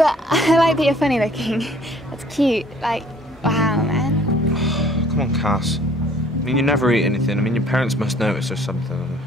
But I like that you're funny looking. That's cute. Like, wow, man. Come on, Cass. I mean, you never eat anything. I mean, your parents must notice or something.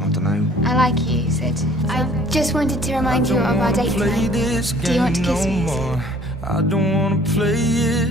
I don't know. I like you, Sid. I just wanted to remind you of our date tonight. Do you want to kiss me? Sid? I don't wanna play it.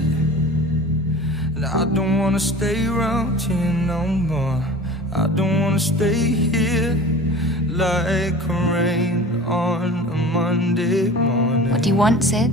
I don't wanna stay around here no more. I don't wanna stay here like rain on a Monday morning. What do you want, Sid?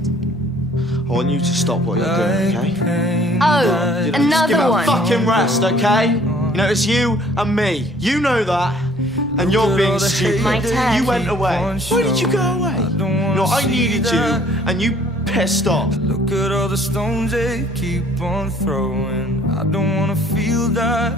I want you to stop what you're doing, okay? Oh, You know, just another give it one. a fucking rest, okay? You know, it's you and me. You know that. And you're being stupid. My turn. You went away. Why did you go away? No, I needed you, and you pissed off. Look at all the stones they keep on throwing. I don't wanna feel that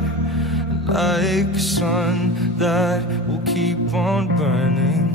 like a sun that will keep on burning.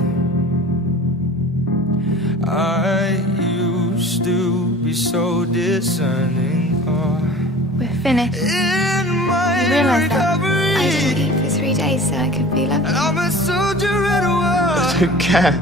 I used to be so discerning. Oh. We're finished. In my You realise that? I didn't eat for three days so I could be loved. I'm a soldier at war. I don't care.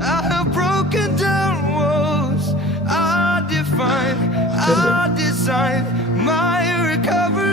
I have broken down walls. I define, I design my recovery.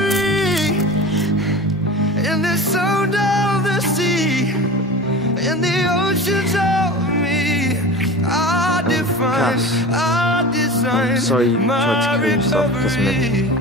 Define, Cass, I design. I'm sorry you my tried to kill yourself. It doesn't mean-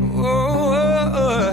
recovery. Oh.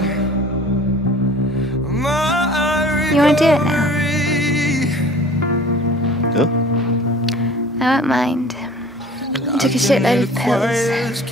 My You wanna do it now? recovery. Huh? I won't mind. I took a shitload of pills.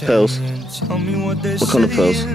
Pills? What What kind of pills?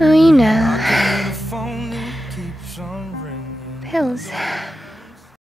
Oh, you know. Pills. Pills.